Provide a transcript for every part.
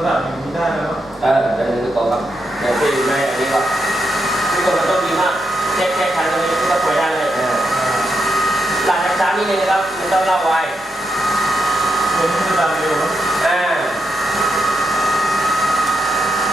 ระดับอย่างนี้ได้แล้วเออเป็นหนึ่งตัวครับเดี๋ยวพี่แม่อันนี้ก็ทุกคนมันต้องดีมากแค่แค่คันเลยก็ป่วยได้เลยเออหลังจากสามนิดนึงนะครับมันต้องเล่าไว้ตัวนี้จะดังเร็วนะอ่า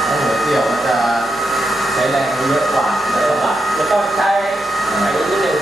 ถ้าหัวเกี่ยวมันจะใช้แรงเยอะกว่าเอแล้วอก็มันต้องใช้อันนี้นิดนึง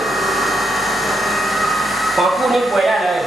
พอคู่นี้ป่วยได้เลย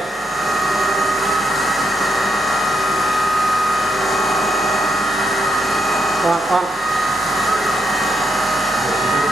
วางวาง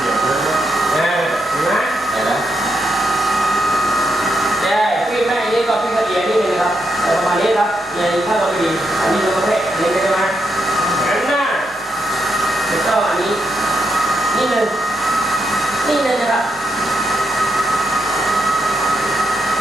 เกี่ยวด้วยนะเออเห็นไหมเห็นไหมใช่พี่แม่อันนี้ก็พี่กระเดียนิดนึงนะครับประมาณนี้ครับใหญ่ถ้าเราไม่ดีอันนี้เราประเภทอันนี้ใช่ไหมหันหน้าแล้วก็อันนี้นิดนึงนิดนึงนะครับ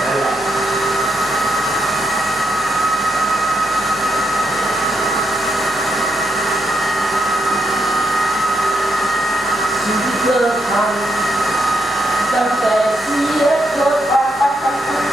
นั่นแหละ ชีวิตเลิกทำตั้งแต่เสียรถปักปักปักปัก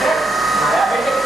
เอ๊ะมาแล้วเป็นเด็ก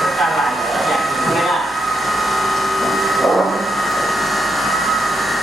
น้ำตาไหลเหรออยากกินไหมล่ะ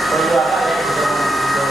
ไปดูว่าอะไรดูดู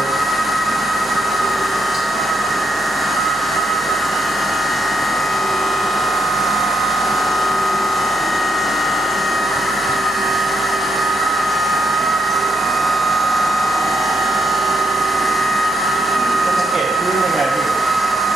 จะสังเกตพื้นยังไงพี่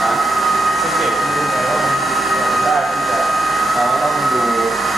อะ สังเกตพื้นยังไงว่ามันได้ที่จะ เราก็ต้องดู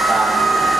ตาม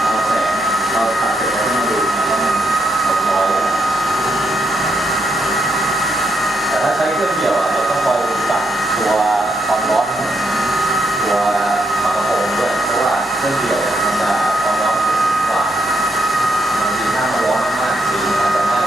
เอาแสงเราตัดเสร็จแล้วมาดูนะว่ามันหมดร้อยแล้วแต่ถ้าใช้เครื่องเดี่ยวอะเราต้องคอยจับตัวความร้อนตัวฝากระโปรงด้วยเพราะว่าเครื่องเดี่ยวเนี่ยมันจะความร้อนสูงกว่าบางทีถ้ามันร้อนมากๆสีมันอาจจะไหม้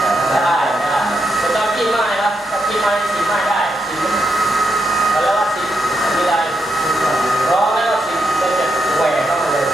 แต่ถ้า ได้ ได้ ได้จะต้องกินไม้ครับถ้ากินไม้สีไม้ได้สีเขาเรียกว่าสีมีอะไรร้องแล้วสีมันจะแหวกเข้ามาเลย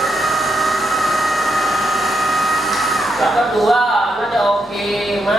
แล้วก็ดูว่ามันจะโอเคไหม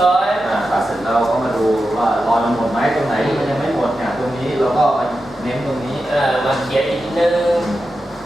ร้อย อ่าตัดเสร็จแล้วเราก็มา ดูว่ารอยมันหมดไหมตรงไหนที่มันยังไม่หมดเนี่ยตรงนี้เราก็มาเน้นตรงนี้เออมาเขียนอีกนิดนึง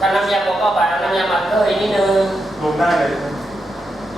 ถ้าน้ำยาบอกก็ไปเอาน้ำยามาเพิ่มอีกนิดนึงลงได้เลย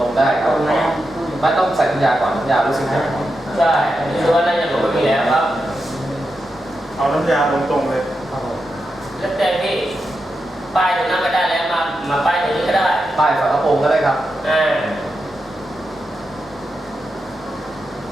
ลงได้ครับตรงไหนไม่ต้องใส่น้ำยาก่อนน้ำยารู้สึกจะหมดใช่คือว่าน้ำยาบอกไม่มีแล้วครับ เอาน้ำยาลงตรงเลยแล้วแต่พี่ป้ายตรงนั้นก็ได้แล้วมามาป้ายตรงนี้ก็ได้ป้ายฝากระโปรงก็ได้ครับ อ่า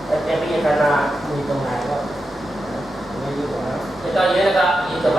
แล้วแต่พี่จะนามีตรงไหนก็ไม่ยุ่ง แล้วไม่ต้องเยอะนะครับยืดตั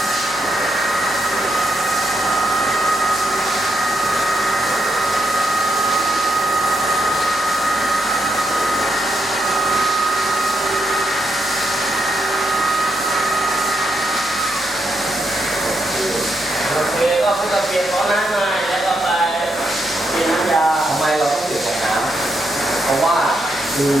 ธอไ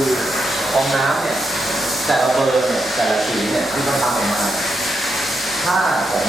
ปคือฟองน้ำเนี่ย แต่ละเบอร์เนี่ยแต่ละสีเนี่ยที่เขาทำออกมาค่าของ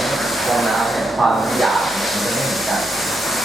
ฟองน้ำเนี่ยความหยาบเนี่ยมันจะไม่เหมือนกัน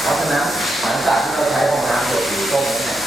เพราะฉะนั้นหลังจากที่เราใช้ฟองน้ำหยดหรือต้มเนี่ย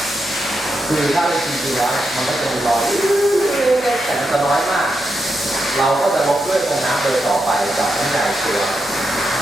คือถ้าเป็นจริงๆแล้วเนี่ยมันก็จะมีรอยแต่มันจะน้อยมาก เราก็จะลบด้วยฟองน้ำเบอร์ต่อไปกับน้ำยาอีกตัว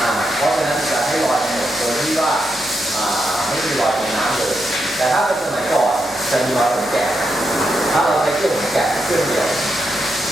อ่าเพราะฉะนั้นจะให้รอยมันหมดโดยที่ว่าไม่มีรอยฟองน้ำเลย แต่ถ้าเป็นสมัยก่อนจะมีรอยผมแกะ ถ้าเราใช้เครื่องแกะเครื่องเดียว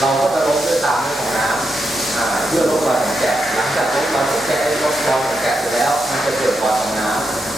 เราก็จะลบด้วยตามด้วยของน้ำเพื่อลบรอยผมแกะหลังจากลบรอยผมแกะลบรอยผมแกะเสร็จแล้ว มันจะเกิดรอยของน้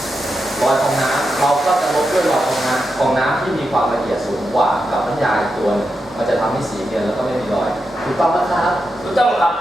ำรอยของน้ำเราก็จะลบด้วยรอยของน้ำของน้ำที่มีความละเอียดสูงกว่ากับน้ำยาอีกตัวมันจะทำให้สีเนียนแล้วก็ไม่มีรอยถูกต้องไหมครับถูกต้องครับ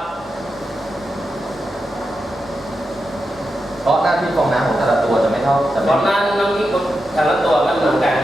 เพราะหน้าที่ฟองน้ำของแต่ละตัวจะไม่เท่าจะไม่อนนั้นน้ำพริกแต่ละตัวไม่เหมือนกัน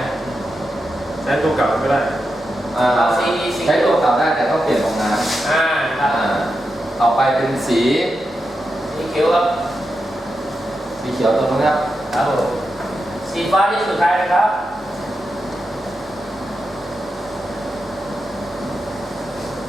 ใช้ตัวเก่าก็ได้ อ่าเอาสีสี ใช้ตัวเก่าได้แต่ต้องเปลี่ยนฟองน้อ่าคำรับอ่าต่อไปเป็นสีสีเขียวครับสีเขียวตัวนู้นครับครับผมสีฟ้าที่สุดท้ายนะครับ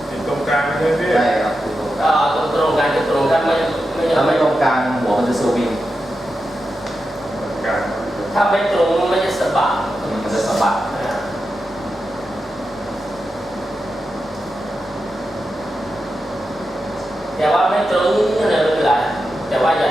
ติดตรงกลางไม่ใช่พี่ใช่ครับคือตรงกก็ลางตรงตรงๆกันตรงๆกันไม่ไม่ถ้าไม่ไม่ตรงกลางหัวมันจะสวิงตรงกลางถ้าไม่ตรงมันจะสะบัดมันจะสะบัด อ่าแต่ว่าไม่ตรงนี่นะไม่เป็นไรแต่ว่าอย่า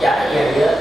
อย่าเอียงเยอะ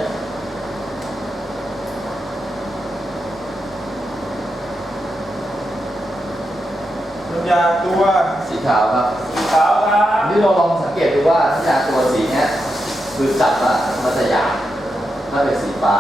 น้ำยาตัวสีขาวครับสีขาวครับนี่เราลองสังเกตดูว่าน้ำยาตัวสีเนี้ยคือจับละมันจะหยาบถ้าเป็นสีฟ้า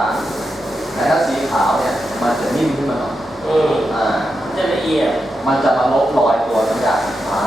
แต่ถ้าสีขาวเนี่ยมันจะนิ่มขึ้นมาหน่อยอืมอ่า จะละเอียดมันจะมาลบรอยตัวน้ำยาสีฟ้า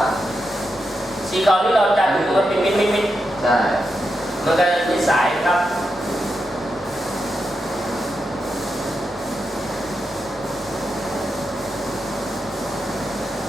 สีขาวที่เราจัดถึงมันเป็นมิดมิดมิดใช่มันก็จะมีสายครับ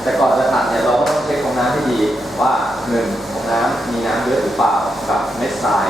แต่ก่อนจะตัดเนี่ยเราก็ต้องเช็คของน้ำให้ดีว่าหนึ่งของน้ำมีน้ำเยอะหรือเปล่ากับเม็ดทราย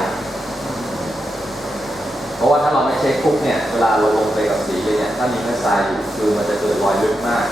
เพราะว่าถ้าเราไม่เช็คปุ๊บเนี่ยเวลาเราลงไปกับสีเลยเนี่ยถ้ามีเม็ดทรายอยู่คือมันจะเกิดรอยลึกมาก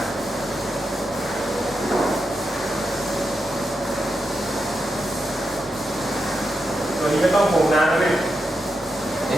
วนี้ไม่ต้องพรมน้ำนะพี่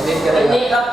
นิดๆก็ได้อันครันี้บครับ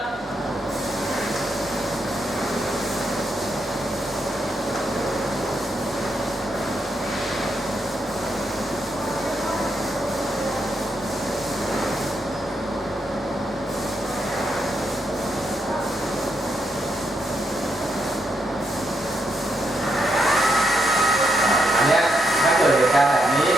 อันเนี้ยถ้าเกิดเหตุการณ์แบบนี้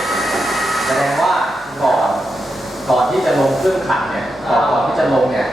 แสดงว่าก่อน ก่อนที่จะลงเครื่องขัดเนี่ยก่อนก่อนที่จะลงเนี่ย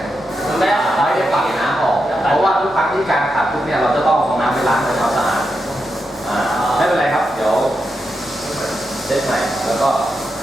มันไม่ได้ไม่ได้ปัดน้ำออกเพราะว่าทุกครั้งที่การขัดปุ๊บเนี่ยเราจะต้องเอาของน้ำไปล้างทำความสะอาดอ่าไม่เป็นไรครับ เดี๋ยวเช็ดใหม่แล้วก็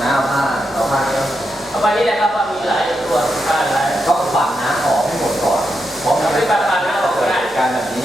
น้ำเอาผ้าเอาผ้าก็เอาไปนี่แหละครับว่ามีหลายตัวผ้าหลายก็ปั่นน้ำออกให้หมดก่อนเพราะมันไม่ปั่นปั่นน้ำออกก็ได้เหตุการณ์แบบนี้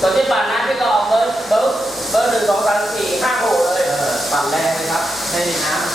ตัวที่ปั่นน้ำพี่ก็เอาเบอร์เบอร์เบอร์หนึ่งสองสามสี่ห้าหกเลยเออปั่นแรงเลยครับให้น้ำ